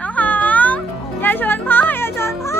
น้องหอม อย่าชนพ่อ อย่าชนพ่อ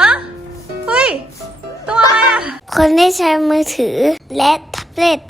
ฮะเฮ้ย ตัวอะไรอะคนที่ใช้มือถือและแท็บเล็ต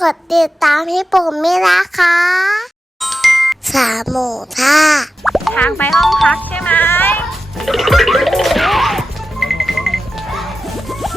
กดติดตามให้ปุ่มไม่นะคะสามหมูท่าทางไปห้องพักใช่ไหม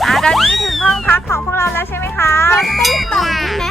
อะตอนนี้ถึงห้องพักของพวกเราแล้วใช่ไหมคะเต้นต่อไหม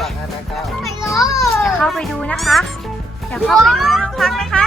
ไปเลเดี๋ยวเข้าไปดูนะคะเดี๋ยวเข้าไปดูในห้องพักนะคะ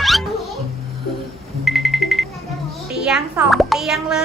เตียงสองเตียงเล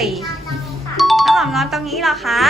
ยน้องหอมนอนตรงนี้เหรอคะ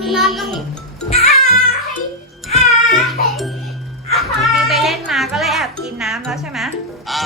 นี่นี่ไปเล่นมาก็เลยแอบกินน้ำแล้วใช่ไหม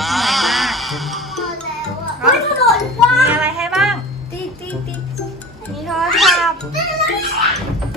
เหนื่อยมากเฮ้ยถนนกว้างมีอะไรให้บ้างตีตีตีมีโทรศัพท์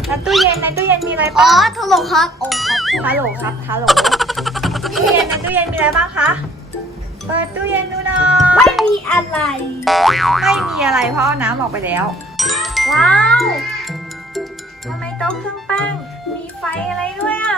แล้วตู้เย็นในตู้เย็นมีอะไรอ๋อบ้างถนนครับโอ้ครับฮัลโหลครับฮัลโหล ตู้เย็นในตู้เย็นมีอะไรบ้างคะ เปิดตู้เย็นดูหน่อย ไม่มีอะไร ไม่มีอะไรเพราะเอาน้ำออกไปแล้ว ว้าวทำไมโต๊ะเครื่องแป้งมีไฟอะไรด้วยอะ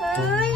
เฮ้ย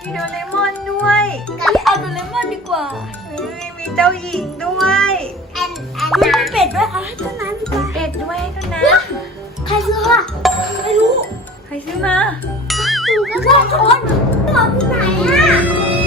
มีโดเรมอนด้วยเอาโดเรมอนดีกว่าเฮ้ยมีเจ้าหญิงด้วยแอนแอนมีเป็ดด้วยเอาให้ต้นน้ำดีกว่าเป็ดด้วยด้วยนะใครซื้ออะไม่รู้ ใครซื้อมา ดูก็แค่คนหลอกที่ไหนอะ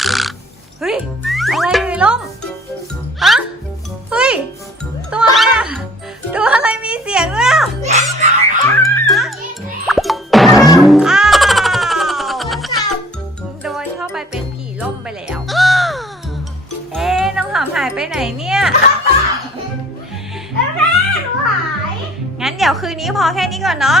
นี้พอแค่นี้ก่อนเนาะ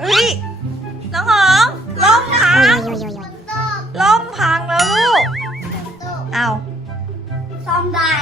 เฮ้ยน้องหอมล่มพังมันตกล่มพังแล้วลูกตกเอาซ่อมได้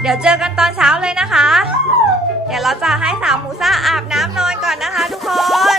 เดี๋ยวเจอกันตอนเช้าเลยนะคะ เดี๋ยวเราจะให้สาวหมูซ่าอาบน้ำนอนก่อนนะคะ ทุกคน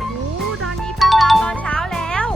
โอ้ตอนนี้เป็นเวลาตอนเช้าแล้ว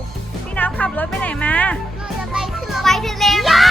พี่น้ำขับรถไปไหนมาเราจะไปทะเลไปทะเลค่ะ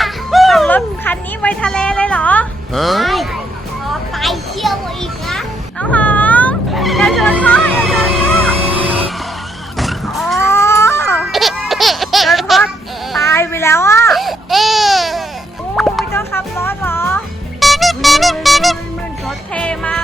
ขับรถคันนี้ไปทะเลเลยเหรอ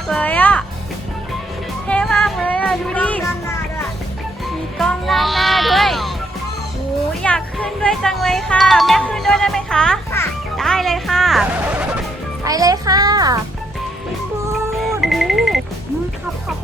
ากเลยอะเท่มากเลยอะดูดิด้านหน้าด้วยมีกล้องด้านหน้าด้วยโอ้อยากขึ้นด้วยจังเลยค่ะ แม่ขึ้นด้วยได้ไหมคะ ค่ะได้เลยค่ะ ไปเลยค่ะปิ๊บปูดโอ้มือขับขับ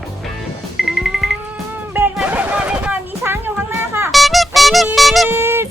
อืมเบรกหน่อยเบรกหน่อยเบรกหน่อยมีช้างอยู่ข้างหน้าค่ะปีด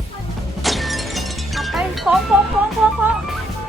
ขับไปโค้งโค้งโค้งโค้งโค้ง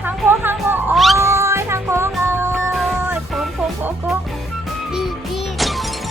ทางโค้งทางโค้งโอ้ โค้งโค้งโค้งดีดี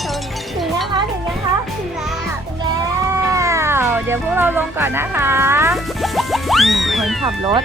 ชนถึงยังคะถึงยังคะถึงแล้วถึงแล้วเดี๋ยวพวกเราลงก่อนนะคะนี่คนขับรถ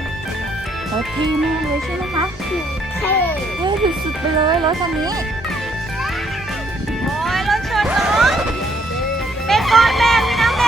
รถที่มากเลยใช่ไหมคะเท่เท่สุดๆไปเลยรถคันนี้โอ้ยรถชนน้องเบรกก่อนแบกพี่น้ำเบ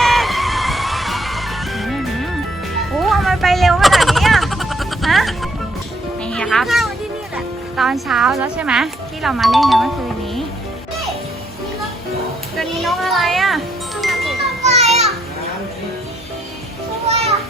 ตอนเช้าแล้วใช่ไหมที่เรามาเล่นกันเมื่อคืนนี้มีนกตัวนี้นกอะไรอะมีนกอะไรอะนกอะไรอะ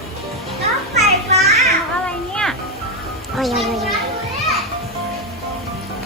นกไก่ฟ้านกอะไรเนี่ยโอ้ยโอ้ย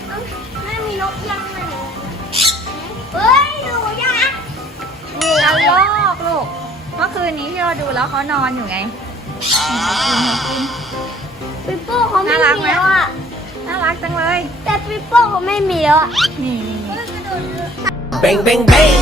โอ้ยแม่มีนกยังไงเฮ้ยหนูยังนี่กระรอกลูกเมื่อคืนนี้ที่เราดูแล้วเขานอนอยู่ไงนี่เขากินเขากินปิปโป้เขาไม่น่ารักมีไหมแล้วอะ น่ารักจังเลย แต่ปิปโป้เขาไม่มีแล้วอะนี่นี่นี่ Bang, bang, bang.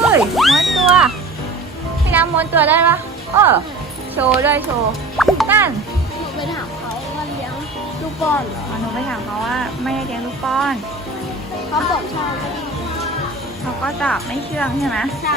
เฮ้ยม้วนตัวพี่น้ำม้วนตัวได้ปะเออโชว์ด้วยโชว์นั่นหนูไปถามเขาว่าเลี้ยงลูกบอลเหรออ๋อหนูไปถามเขาว่าไม่ได้เลี้ยงลูกป้อน เขาบอกใช่เขาก็จะไม่เชื่องใช่ไหมใช่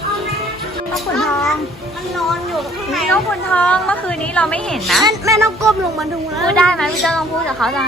เอาแม่ นกขุนทอง มันนอนอยู่ข้างในมีนกขุนทองเมื่อคืนนี้เราไม่เห็นนะ แม่แม่ต้องก้มลงมาดูนะพูดได้ไหมพี่เจ้าลองพูดกับเขาจ้ะ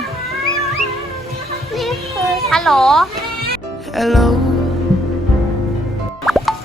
นี่คือฮัลโหล Hello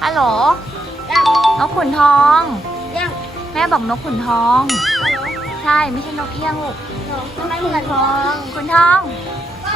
ฮัลโหลยังนกขุนทองยังแม่บอกนกขุนทองฮัลโหลใช่ไม่ใช่นกเอี้ยงลูกทำไมเหมือนทอง ขุนทอง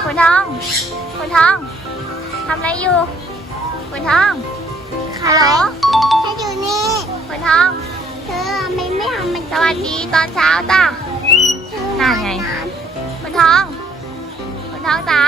ขุนทอง ขุนทองทำอะไรอยู่ ขุนทอง ฮัลโหลให้อยู่นี่ขุนทอง เธอทำไมไม่ทำมันสวัสดีตอนเช้าจ้ะนั่นไงขุนทองขุนทองจ๋า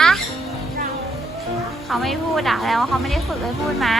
เขาไม่พูดอะแล้วาเขาไม่ได้ฝึกให้พูดมา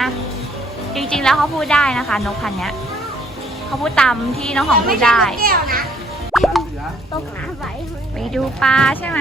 จริงๆแล้วเขาพูดได้นะคะ นกพันธุ์เนี้ยเขาพูดตามที่น้องของพูดได้แก้วนะตกน้ำไว้ไปดูปลาใช่ไหม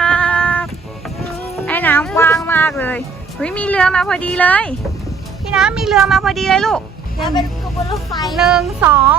แบบนี้นะคะแม่น้ำกว้างมากเลยเฮ้ยมีเรือมาพอดีเลย พี่น้ำมีเรือมาพอดีเลยลูกจะเป็นขบวนรถไฟหนึ่งสอง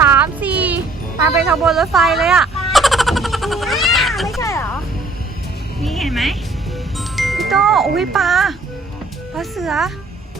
สามสี่มาเป็นขบวนรถไฟเลยอะไม่ใช่เหรอ นี่เห็นไหมพี่โตอุ้ยปลาปลาเสือ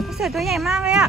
ปลาเสือตัวใหญ่มากเลยอะ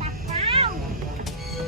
ตักน้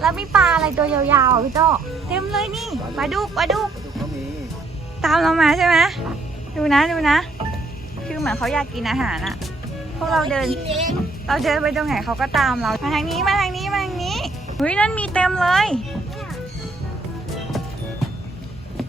แล้วมีปลาอะไรตัวยาวๆอะพี่โตเต็มเลยนี่ปลาดุกปลาดุก ตามเรามาใช่ไหมดูนะดูนะ คือเหมือนเขาอยากกินอาหารอะพวกเราเดินำกินเองเราเดินไปตรงไหนเขาก็ตามเรา มาทางนี้มาทางนี้มาทางนี้เฮ้ยนั่นมีเต็มเลย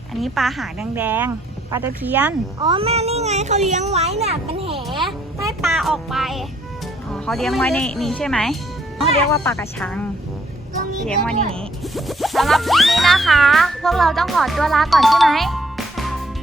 อันนี้ปลาหางแดงๆปลาตะเพียน อ๋อแม่นี่ไงเขาเลี้ยงไว้น่ะเป็นแหไม่ให้ปลาออกไปอ๋อเขาเลี้ยงไว้ในนี้ใช่ไหมเขาเรียกว่าปลากระชังก็มีเลี้ยงไว้ในนี้สำหรับคลิปนี้นะคะ พวกเราต้องขอตัวลาก่อนใช่ไหม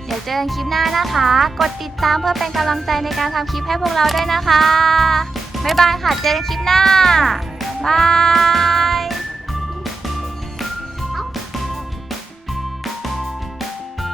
เดี๋ยวเจอกันคลิปหน้านะคะ กดติดตามเพื่อเป็นกำลังใจในการทำคลิปให้พวกเราด้วยนะคะ บ๊ายบายค่ะ เจอกันคลิปหน้า บาย